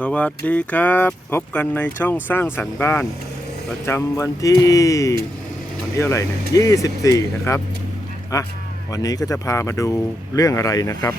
สวัสดีครับ พบกันในช่องสร้างสรรค์บ้าน ประจำวันที่วันที่อะไรเนี่ย24 นะครับอะวันนี้ก็จะพามาดูเรื่องอะไรนะครับ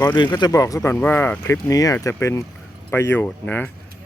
ก่อนอื่นก็จะบอกซะก่อนว่าคลิปนี้จะเป็นประโยชน์นะ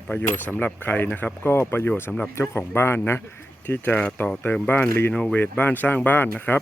ประโยชน์สำหรับใครนะครับ ก็ประโยชน์สำหรับเจ้าของบ้านนะ ที่จะต่อเติมบ้านรีโนเวทบ้านสร้างบ้านนะครับ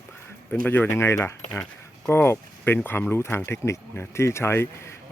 เป็นประโยชน์ยังไงล่ะอะก็เป็นความรู้ทางเทคนิคนะที่ใช้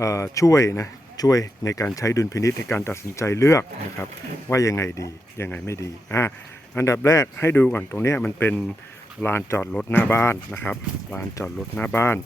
อ่อช่วยนะ ช่วยในการใช้ดุลพินิษในการตัดสินใจเลือกนะครับ ว่ายังไงดียังไงไม่ดีอะอันดับแรกให้ดูก่อนตรงนี้มันเป็นลานจอดรถหน้าบ้านนะครับลานจอดรถหน้าบ้าน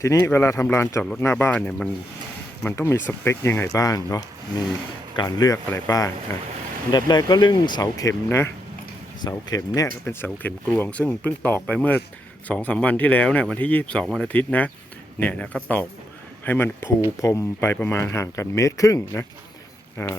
ทีนี้เวลาทำลานจอดรถหน้าบ้านเนี่ยมันมันต้องมีสเปคยังไงบ้างเนาะมีการเลือกอะไรบ้างอะอันดับแรกก็เรื่องเสาเข็มนะเสาเข็มเนี่ยก็เป็นเสาเข็มกลวง ซึ่งเพิ่งตอกไปเมื่อ2อสวันที่แล้วเนี่ยวันที่ 22 วันอาทิตย์นะเนี่ยนะก็ตอก ให้มันพูพรมไปประมาณห่างกันเมตรครึ่งนะ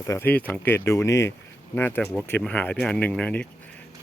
แต่ที่สังเกตดูนี่น่าจะหัวเข็มหายไปอันหนึ่งนะนี่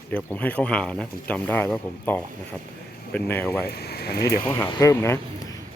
เดี๋ยวผมให้เขาหานะ ผมจำได้ว่าผมตอกนะครับ เป็นแนวไว้ อันนี้เดี๋ยวเขาหาเพิ่มนะ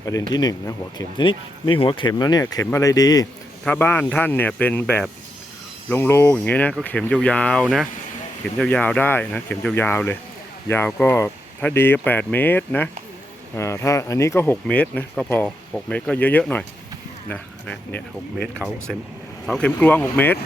ประเด็นที่หนึ่งนะหัวเข็มทีนี้มีหัวเข็มแล้วเนี่ยเข็มอะไรดี ถ้าบ้านท่านเนี่ยเป็นแบบโล่งๆอย่างเงี้ยนะก็เข็มยาวๆนะ เข็มยาวๆได้นะ เข็มยาวๆเลย ยาวก็ถ้าดีก็8เมตรนะ ถ้าอันนี้ก็ 6 เมตรนะก็พอ 6 เมตรก็เยอะๆหน่อยนะนะเนี่ย6เมตรเขาเซมเสาเข็มกลวง 6 เมตร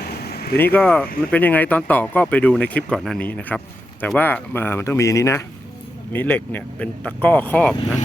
ทีนี้ก็มันเป็นยังไงตอนต่อก็ไปดูในคลิปก่อนหน้านี้นะครับ แต่ว่ามันต้องมีอันนี้นะ มีเหล็กเนี่ยเป็นตะก้อครอบนะ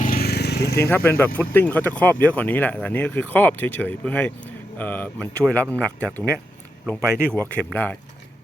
จริงๆ ถ้าเป็นแบบฟุตติ้งเขาจะครอบเยอะกว่านี้แหละแต่อันนี้ก็คือครอบเฉยๆ เพื่อให้อ่อมันช่วยรับน้ำหนักจากตรงเนี้ยลงไปที่หัวเข็มได้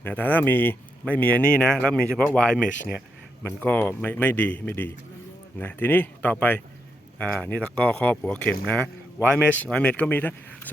นะแต่ถ้ามีไม่มีอันนี้นะแล้วมีเฉพาะ Y mesh เนี่ยมันก็ไม่ไม่ดีไม่ดี นะทีนี้ต่อไปอ่านี่ตะก้อครอบหัวเข็มนะ Y mesh Y mesh ก็มีทั้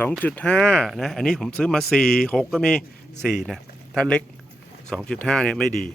ง2.5นะอันนี้ผมซื้อมา4 6ก็มี4นะถ้าเล็ก2.5เนี่ยไม่ดี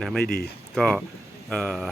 นะไม่ดีก็เอ่อ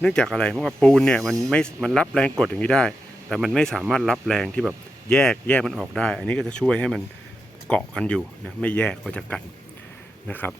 เนื่องจากอะไรเพราะว่าปูนเนี่ยมันไม่มันรับแรงกดอย่างนี้ได้ แต่มันไม่สามารถรับแรงที่แบบแยกแยกมันออกได้ อันนี้ก็จะช่วยให้มันเกาะกันอยู่นะไม่แยกออกจากกันนะครับ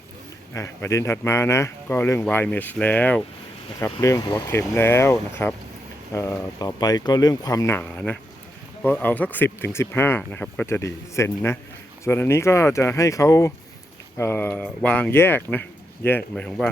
ประเด็นถัดมานะก็เรื่อง Y mesh แล้ว นะครับเรื่องหัวเข็มแล้วนะครับต่อไปก็เรื่องความหนานะก็เอาสัก 10ถึง15นะครับก็จะดีเซนนะส่วนอันนี้ก็จะให้เขาเอ่อวางแยกนะแยกหมายถึงว่า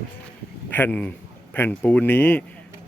แผ่นแผ่นปูนนี้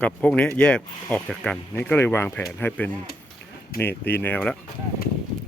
กับพวกนี้แยกออกจากกันนี่ก็เลยวางแผนให้เป็นนี่ตีแนวแล้ว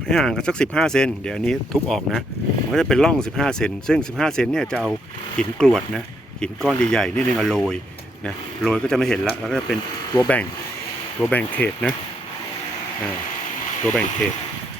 ให้ห่างกันสัก 15 เซนเดี๋ยวอันนี้ทุบออกนะ มันก็จะเป็นร่อง 15 เซนซึ่ง 15 เซนเนี่ยจะเอาหินกรวดนะหินก้อนใหญ่ๆนิดนึงเอาโรย นะโรยก็จะไม่เห็นละแล้วก็จะเป็นตัวแบ่งตัวแบ่งเขตนะตัวแบ่งเขต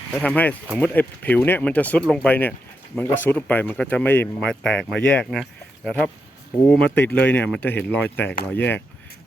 แล้วทำให้สมมติไอ้ผิวเนี่ยมันจะซุดลงไปเนี่ย มันก็ซุดลงไปมันก็จะไม่มาแตกมาแยกนะแต่ถ้าปูมาติดเลยเนี่ยมันจะเห็นรอยแตกรอยแยก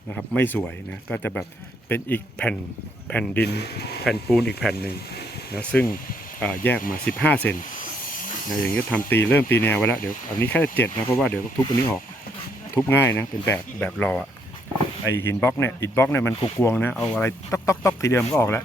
นะครับไม่สวยนะก็จะแบบเป็นอีกแผ่นแผ่นดิน แผ่นปูนอีกแผ่นหนึ่งนะซึ่งแยกมา 15 เซนนะอย่างนี้ยทำตีเริ่มตีแนวไว้แล้วเดี๋ยวอันนี้แค่เจ็ดนะเพราะว่าเดี๋ยวทุบอันนี้ออก ทุบง่ายนะเป็นแบบแบบรออะไอหินบล็อกเนี่ยอิฐบล็อกเนี่ยมันกวงๆนะเอาอะไรต๊อกต๊อกต๊อกทีเดียวมันก็ออกแล้ว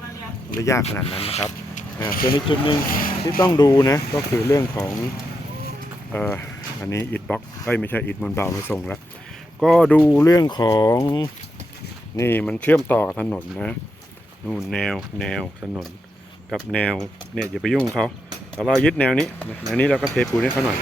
ไม่ยากขนาดนั้นนะครับอ่าส่วนอีกจุดหนึ่งที่ต้องดูนะก็คือเรื่องของเอ่ออันนี้อิฐบล็อกไม่ใช่อิฐมันเบาม่ส่งแล้วก็ดูเรื่องของนี่มันเชื่อมต่อกับถนนนะนู่นแนวแนวถนนกับแนวเนี่ยอย่าไปยุ่งเขาแต่เรายึดแนวนี้แนวนี้เราก็เทปูนให้เขาหน่อย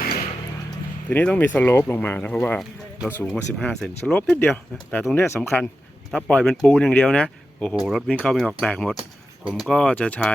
ทีนี้ต้องมีสโลปลงมานะเพราะว่าเราสูงมา 15 เซนสโลปนิดเดียวนะแต่ตรงเนี้ยสำคัญถ้าปล่อยเป็นปูนอย่างเดียวนะโอ้โหรถวิ่งเข้าวิ่งออกแตกหมด ผมก็จะใช้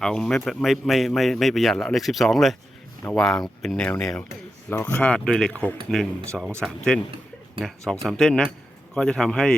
เอาไม่ไม่ไม่ไม่ไม่ประหยัดแล้วเหล็ก 12 เลยนะวางเป็นแนวแนวแล้วคาดด้วยเหล็ก 6 1 2 3 เส้นนะสองสามเส้นนะก็จะทำให้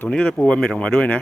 ตรงนี้ก็จะปูวันเม็ดออกมาด้วยนะ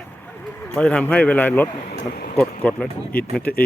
ก็จะทำให้เวลารถกดกดแล้วอิฐมันจะเอ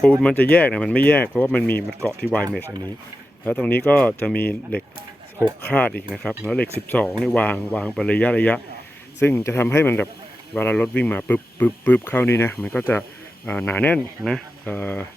ปูนมันจะแยกนี่ยมันไม่แยกเพราะว่ามันมีมันเกาะที่ Y mesh อันนี้ แล้วตรงนี้ก็จะมีเหล็ก6คาดอีกนะครับแล้วเหล็ก 12นี่วางวางไประยะระยะ ซึ่งจะทำให้มันแบบเวลารถวิ่งมาปึ๊บปึ๊บปึ๊บเข้านี่นะมันก็จะหนาแน่นนะ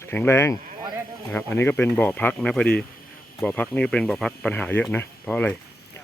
แข็งแรงนะครับอันนี้ก็เป็นบ่อพักนะพอดีบ่อพักนี่เป็นบ่อพักปัญหาเยอะนะ เพราะอะไร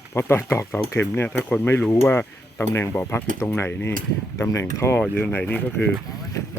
เพราะตอนตอกเสาเข็มเนี่ยถ้าคนไม่รู้ว่าตำแหน่งบ่อพักอยู่ตรงไหนนี่ตำแหน่งท่ออยู่ตรงไหนนี่ก็คือ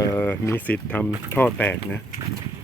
ออมีสิทธิ์ทำท่อแตกนะ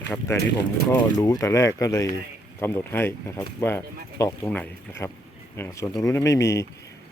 นะครับแต่นี่ผมก็รู้แต่แรกก็เลย กำหนดให้นะครับว่าตอกตรงไหนนะครับอ่าส่วนตรงนู้นนไม่มี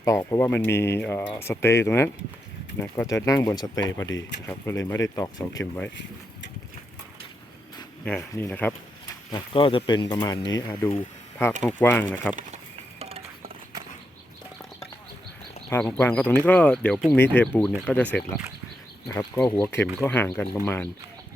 ตอกเพราะว่ามันมีเอ่อสเตย์ตรงนั้นนะก็จะนั่งบนสเตย์พอดีนะครับก็เลยไม่ได้ตอกเสาเข็มไว้อ่านี่นะครับอะก็จะเป็นประมาณนี้อะดูภาพกว้างๆนะครับ ภาพกว้างๆก็ตรงนี้ก็เดี๋ยวพรุ่งนี้เทปูนเนี่ยก็จะเสร็จละนะครับ ก็หัวเข็มก็ห่างกันประมาณ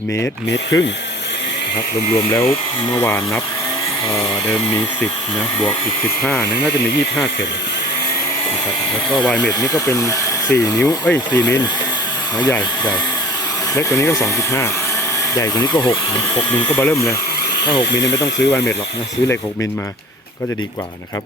เมตรเมตรครึ่งนะครับรวมๆแล้วเมื่อวานนับ เดิมมี 10 นะ บวกอีก 15นะน่าจะมี 25เซนนะครับแล้วก็วายเมตรนี่ก็เป็น 4 นิ้ว เอ้ย 4 มิลนะใหญ่ใหญ่เล็กกว่านี้ก็ 2.5 ใหญ่กว่านี้ก็6นะ6มิลก็เบอเริ่มเลย ถ้า 6มิลเนี่ยไม่ต้องซื้อวายเมตรหรอกนะ ซื้อเหล็ก 6 มิลมาก็จะดีกว่านะครับ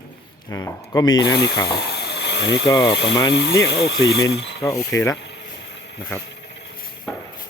อ่า ก็มีนะ มีขาว อันนี้ก็ประมาณเนี้ยก็สี่มิลก็โอเคแล้วนะครับ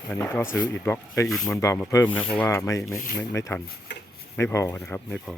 อันนี้ก็ซื้ออิฐบล็อกไอยอิฐมวลเบามาเพิ่มนะ เพราะว่าไม่ไม่ไม่ไม่ทัน ไม่พอนะครับไม่พอ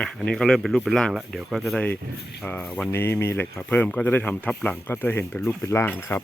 อะอันนี้ก็เริ่มเป็นรูปเป็นร่างแล้วเดี๋ยวก็จะได้อ่าวันนี้มีเหล็กมาเพิ่มก็จะได้ทำทับหลังก็จะเห็นเป็นรูปเป็นร่างครับ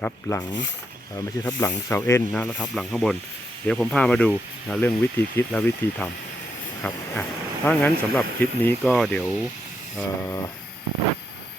ทับหลังไม่ใช่ทับหลังเสาเอ็นนะแล้วทับหลังข้างบน เดี๋ยวผมพามาดูนะเรื่องวิธีคิดและวิธีทำครับอะถ้างั้นสำหรับคลิปนี้ก็เดี๋ยวอ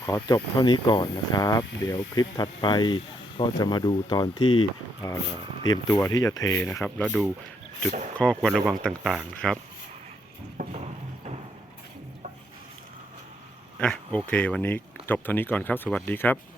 ขอจบเท่านี้ก่อนนะครับ เดี๋ยวคลิปถัดไปก็จะมาดูตอนที่เตรียมตัวที่จะเทนะครับ แล้วดู จุดข้อควรระวังต่างๆนะครับอะโอเค วันนี้จบเท่านี้ก่อนครับ สวัสดีครับ